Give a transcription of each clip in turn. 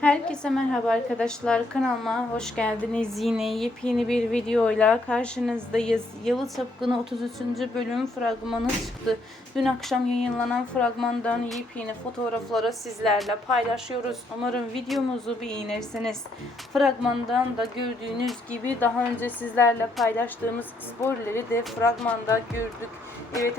Herkese merhaba arkadaşlar. Kanalıma hoş geldiniz. Yine yepyeni bir videoyla karşınızdayız. Yalı Çapkını 33. bölüm fragmanı çıktı. Dün akşam yayınlanan fragmandan yepyeni fotoğrafları sizlerle paylaşıyoruz. Umarım videomuzu beğenirsiniz. Fragmandan da gördüğünüz gibi daha önce sizlerle paylaştığımız spoilerleri de fragmanda gördük. Evet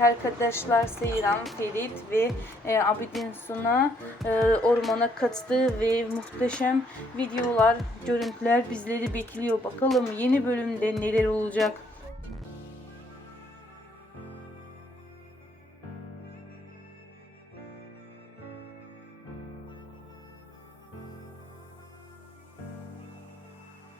arkadaşlar Seyran, Ferit ve e, Abidin Suna e, ormana kaçtı ve muhteşem videolar, görüntüler bizleri bekliyor. Bakalım yeni bölümde neler olacak.